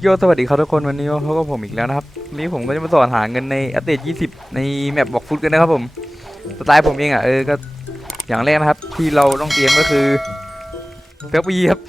โยสวัสดีครับทุกคนวันนี้พบกับผมอีกแล้วนะครับวันนี้ผมก็จะมาสอนหาเงินในอัปเดต 20 ในแมปบอกฟุตกันนะครับผมสไตล์ผมเองอะเออก็อย่างแรกนะครับ ที่เราต้องเตรียมก็คือเซิร์ฟวีครับ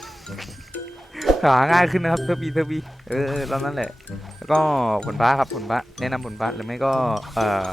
หาง่ายขึ้นนะครับเซิร์ฟวีเซิร์ฟวีเออเออแล้วนั่นแหละ แล้วก็ผลฟ้าครับผลฟ้าแนะนำผลฟ้าหรือไม่ก็เอ่อ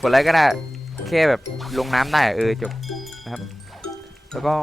กดอะไรก็ได้แค่แบบลงน้ำได้อเออจบนะครับ แล้วก็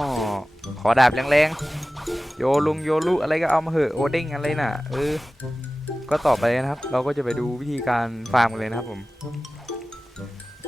ขอดาบแรงๆ โยลุงโยลุอะไรก็เอามาเหอะโอเด้งอะไรน่ะเออก็ต่อไปนะครับ เราก็จะไปดูวิธีการฟาร์มกันเลยนะครับผม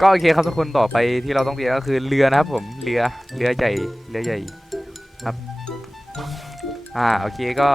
ก็โอเคครับทุกคนต่อไปที่เราต้องเตรียมก็คือเรือนะครับผมเรือเรือใหญ่เรือใหญ่ครับ อ่าโอเคก็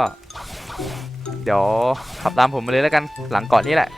เดี๋ยวขับตามผมมาเลยแล้วกันหลังเกาะนี้แหละ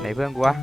ไหนเพื่อนกูวะ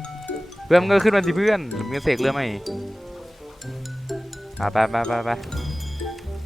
เพื่อนมึงก็ขึ้นมาสิเพื่อนหรือมึงเสกเรือไหมอ่าไปไปไปไป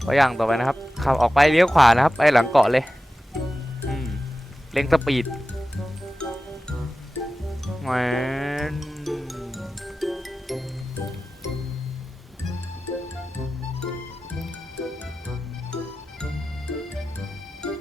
ตัวอย่างต่อไปนะครับขับออกไปเลี้ยวขวานะครับไปหลังเกาะเลยอืมเร่งสปีดแหวน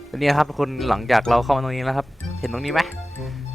แล้วเนี่ยครับทุกคนหลังจากเราเข้ามาตรงนี้แล้วครับ เห็นตรงนี้ไหม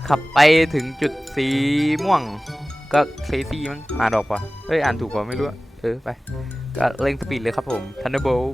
ขับไปถึงจุดสีม่วง ก็เคลซี่มั้งอ่านออกปะเฮ้ยอ่านถูกปะไม่รู้อะ เออไปก็เร่งสปีดเลยครับผม Thunderbolt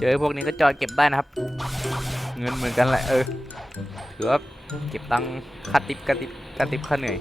เจอพวกนี้ก็จอดเก็บได้นะครับ เงินเหมือนกันแหละเออถือว่าเก็บตังค่าติปกระติบกระติบค่าเหนื่อย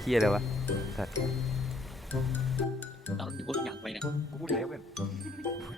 เฮียอะไรวะตอนที่กูอยากไปเนี่ยกูพูดแล้วเพื่อน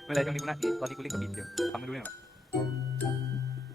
ไม่เป็นไรช่วงนี้กูนั่งตอนนี้กูเล่นกับบินอยู่ฟังไม่รู้เรื่องหรอก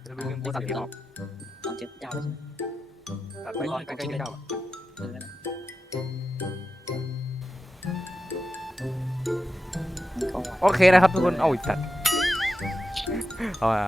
จะรู้เรื่องกูตัดเกมออกตอนเจ็ดเจ้าใช่ไหมตัดไปตอนใกล้ๆเจ้าอะเออ โอเคนะครับทุกคนเอาอีกตัดเอามา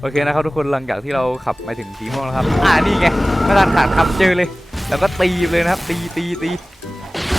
โอเคนะครับทุกคนหลังจากที่เราขับมาถึงสีม่วงแล้วครับ อ่านี่ไงไม่ทันขาดคำเจอเลย แล้วก็ตีเลยนะครับ ตีตีตี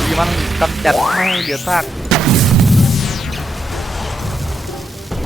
ตีมันกำจัดให้เหลือซาก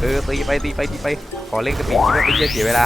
เออตีไปตีไปตีไป ขอเล่นกระปิดเพื่อไปเสียเวลา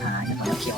ในหนึ่งก็สองหาอย่างน้อยเคียว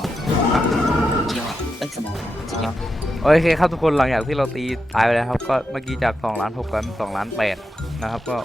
เคียวเอ้ยสมองเคียวโอเคครับทุกคนหลังจากที่เราตีตายไปแล้วครับก็เมื่อกี้จาก2ล้านหกกลายเป็น2ล้านแปดนะครับก็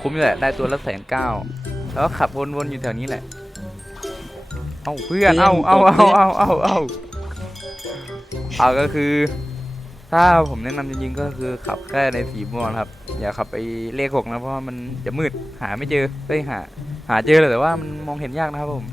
คุ้มอยู่แหละได้ตัวละแสนเก้าแล้วก็ขับวนๆอยู่แถวนี้แหละ เอ้าเพื่อนเอ้าเอ้าเอ้าเอ้าเอ้าเอ้าเอาก็คือ ถ้าผมแนะนำจริงๆก็คือขับแค่ในสีม่วงนะครับ อย่าขับไปเลขหกนะเพราะว่ามันจะมืดหาไม่เจอเฮ้ยหา หาเจอเลยแต่ว่ามันมองเห็นยากนะครับผม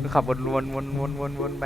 คือขับวนวนวนวนวนวนไป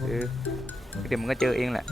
เออเดี๋ยวมันก็เจอเองแหละ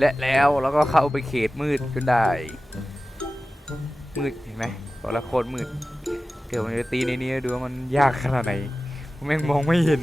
และแล้วเราก็เข้าไปเขตมืดจนได้ มืดเห็นไหมบอกแล้วโคตรมืดเดี๋ยวมันจะตีในนี้ดูว่ามันยากขนาดไหนผมแม่งมองไม่เห็น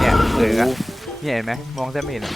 เนี่ยเปิดอะ นี่ยเห็นไหมมองแทบไม่เห็นอะ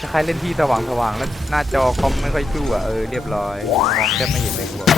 ถ้าใครเล่นที่สว่างสว่างๆแล้วหน้าจอคอมไม่ค่อยสู้อะเออเรียบร้อยมองแทบไม่เห็นเลยกูบอก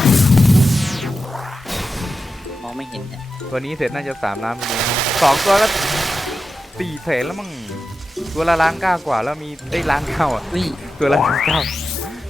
มองไม่เห็นเนี่ยตัวนี้เสร็จน่าจะสามล้านพอดีนะสองตัวก็สี่แสนแล้วมั้งตัวละล้านเก้ากว่าแล้วมีได้ยล้านเก้าอะเฮ้ยตัวละล้านเก้า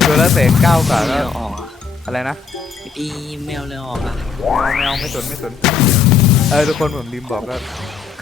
ตัวละแสนเก้ากว่าไม่แล้วเอาออกอะอะไรนะอีแมวเลยออกอะไม่เอาไม่เอาไม่สนไม่สน เออทุกคนผมลืมบอกก็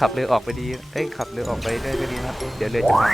ขับเรือออกไปดี เอ้ยขับเรือออกไปได้ก็ดีนะครับ เดี๋ยวเรือจะพัง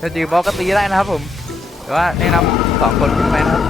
ถ้าจือบอสก็ตีได้นะครับผม แต่ว่าแนะนำสองคนขึ้นไปนะครับ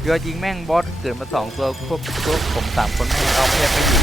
เรือจริงแม่งบอสเกิดมาสองตัวพวกพวกผมสามคนแม่งเอาแทบไม่อยู่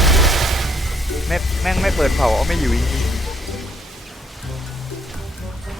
แม่แม่งไม่เปิดเผาเอาไม่อยู่จริง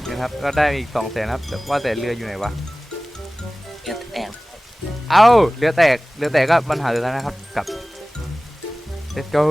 ๆนะครับก็ได้อีกสองแสนครับแต่ว่าแต่เรืออยู่ไหนวะ เอาเรือแตกเรือแตกก็ปัญหาสุดท้ายนะครับกับ let's go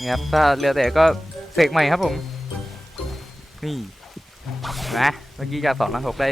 นี่ครับถ้าเรือแตกก็เสกใหม่ครับผม นี่นะเมื่อกี้จากสองล้านหกได้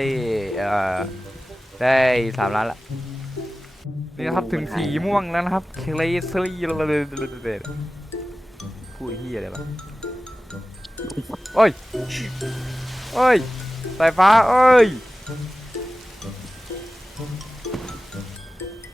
เอ่อได้สามล้านละนี่นะครับถึงสีม่วงแล้วนะครับเคลซี่พูดเฮียอะไรวะโอ้ยโอ้ย สายฟ้าเอ้ย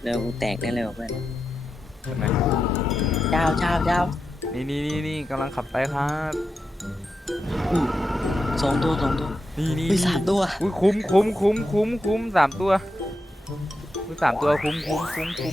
เร็วกูแตกได้เร็วเพื่อนเห็นไหมเจ้าเจ้าเจ้านี่นี่นี่นี่กำลังขับไปครับสองตัวสองตัวนี่นี่เฮ้ยสามตัวอุ้ยคุ้มคุ้มคุ้มคุ้มคุ้มสามตัวอุ้ยสามตัวคุ้มคุ้มคุ้มคุ้ม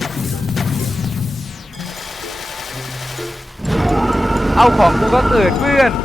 เอาของกูก็เกิดเพื่อนม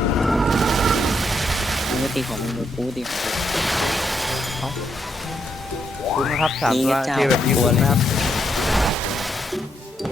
ึงก็ ตีของมึงกูก็ตีของกูคุ้มนะครับสามนี่ตัวเจ้าเจอแบบนี้ตัวคุ้มเลยนะครับ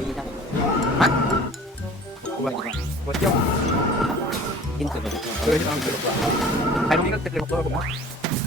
นี่ได้กูแบบหัวเจียวกินเกิดแบบเฮ้ยน้องเกิดก่อนใครตรงนี้ก็จะเกิดของตัวผมนะ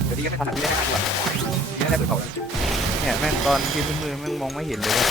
เดี๋ยวนี้ก็ไม่ทันที่ได้ห้าตัวที่ได้เปิดเขาเนี่ยแม่งตอนยืนมือแม่งมองไม่เห็นเลยว่า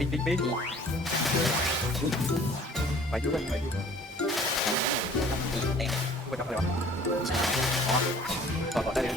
ติ๊งติ๊งติ๊งไปยุ่งกันไปยุ่งตี เต็มไปทำอะไรวะใช่ต่อต่อได้เลย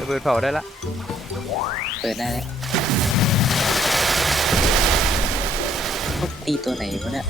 ระเบิดเผาได้ละเปิดได้แล้วตีตัวไหนวะเนี่ย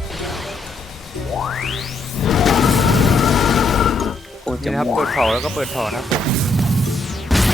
โอ้นี่จะนะครับหมเปิดดเผาแล้วก็เปิดเผานะครับผม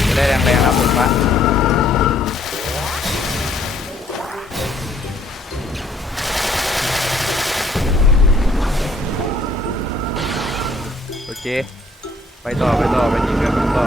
จะได้แรงๆนะครับผมว่า เค ไปต่อไปต่อไปยิงเพื่อนผมต่อ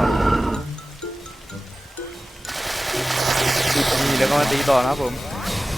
นี่แล้วก็มาตีต่อนะครับผม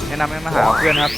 แนะนำให้มาหาเพื่อนครับ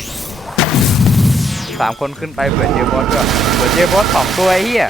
สามคนขึ้นไปเผื่อเจบอสด้วยเผื่อเจบอสสองตัวไอ้เหี้ย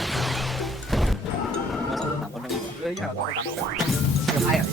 เลยอ้ยอย่าจะไปอะ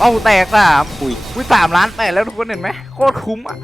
เอาแตกสามอุ้ยอุ้ยสามล้านแปดแล้วทุกคนเห็นไหมโคตรคุ้มอะ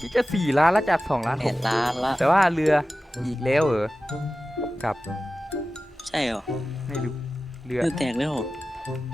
ที่จะสี่ล้านแล้วจากสองล้านแปหกดล้านละแต่ว่าเรืออีกแล้วเหรอกับใช่เหรอไม่รู้เรือ เลือดแตกแล้วเหรอ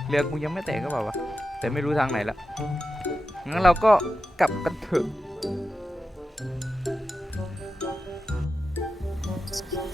เรือกูยังไม่แตกก็เปล่าวะแต่ไม่รู้ทางไหนละงั้นเราก็กลับกันเถอะ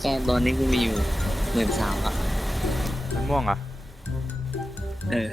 แกตอนนี้กูมีอยู่หมื่นสามอะมันม่วงอะเออ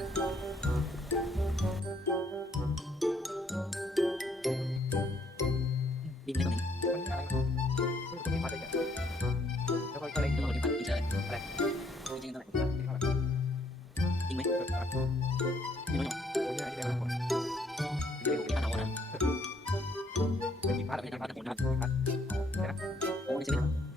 ถ้า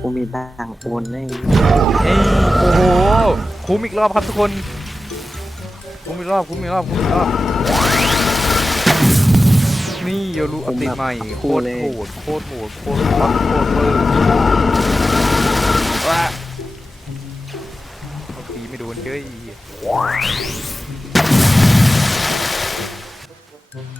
กูมีตังค์โอนให้เอ้ยโอ้โห คุ้มอีกรอบครับทุกคน คุ้มอีกรอบคุ้มอีกรอบคุ้มอีกรอบ นี่โยรู้อัปเดตใหม่โคตรโหดโคตรโหดโคตรฮอตโคตรเวอร์ ว้าเอาตีไม่โดนเจ้ย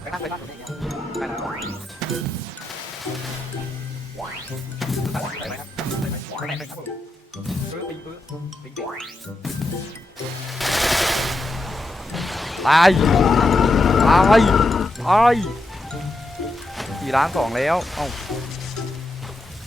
ไปนั่งไปนั่งไปนั่ง ตายตายตายกี่ล้านสองแล้ว เอ้า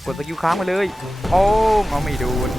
กดสกิลค้างไปเลย โอ้เอาไม่โดน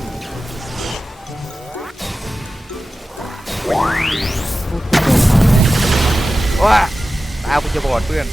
ว้าตาคุณจะบอดเพื่อน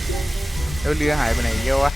แล้วเรือหายไปไหนเยอะวะ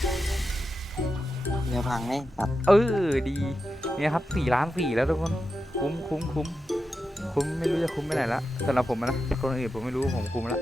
เรือพังให้สัตว์เออดีเนี่ยครับสี่ล้านสี่แล้วทุกคนคุ้มคุ้มคุ้มคุ้มไม่รู้จะคุ้มไปไหนละสำหรับผมนะคนอื่นผมไม่รู้ผมคุ้มละ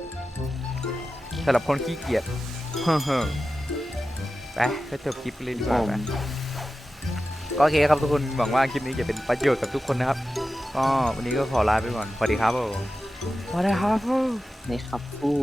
สำหรับคนขี้เกียจเฮ้อๆไปก็จบคลิปไปเลยดีกว่าผมไปก็โอเคครับทุกคนหวังว่าคลิปนี้จะเป็นประโยชน์กับทุกคนนะครับก็วันนี้ก็ขอลาไปก่อนสวัสดีครับผมสวัสดีครับผมในครับผู้